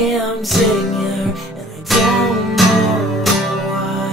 am sitting here and I don't know why.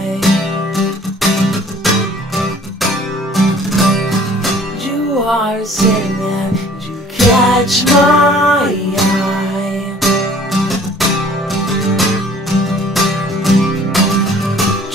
You are sitting there and you catch my eye.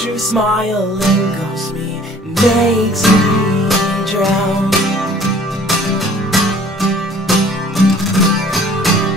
Your smiling calls me, makes me drown.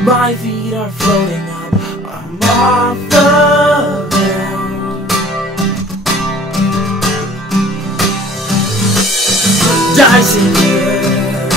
My feet are floating the ground. Dyson here,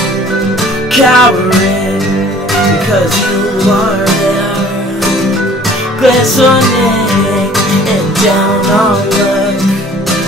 cowering because you are there, glistening and down on luck,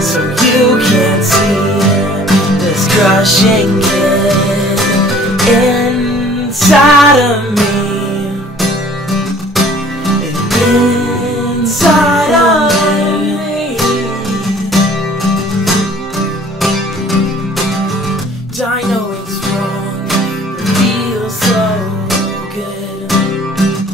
so you can't see this crushing it inside of me.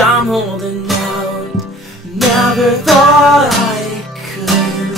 I'm holding out, never thought I could.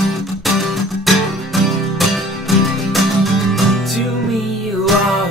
To me, you are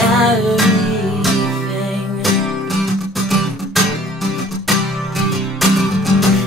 everything.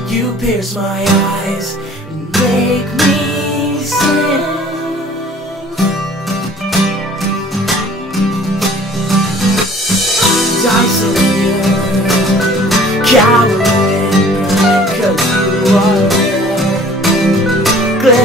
You pierce my eyes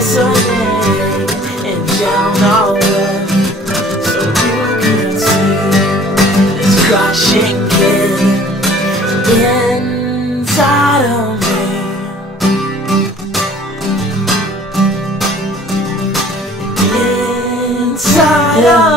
there, glistening and so you can see this crushing kid inside of me. inside of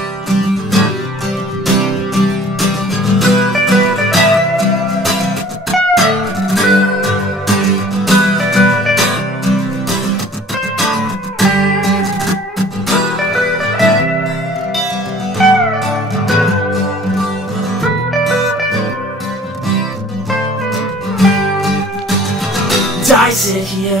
I sit here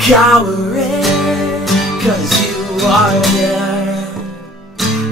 cowering Cause you are there.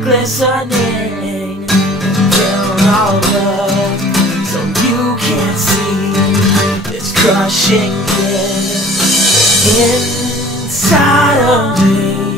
Glistening down all love So you can't see. This crushing kid Inside of me